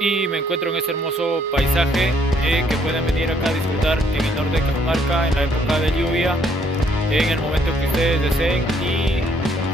y me encuentro en este hermoso paisaje eh, que pueden venir acá a disfrutar en el norte de Cajamarca en la época de lluvia, en el momento que ustedes deseen y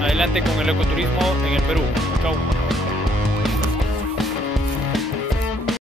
adelante con el ecoturismo en el Perú.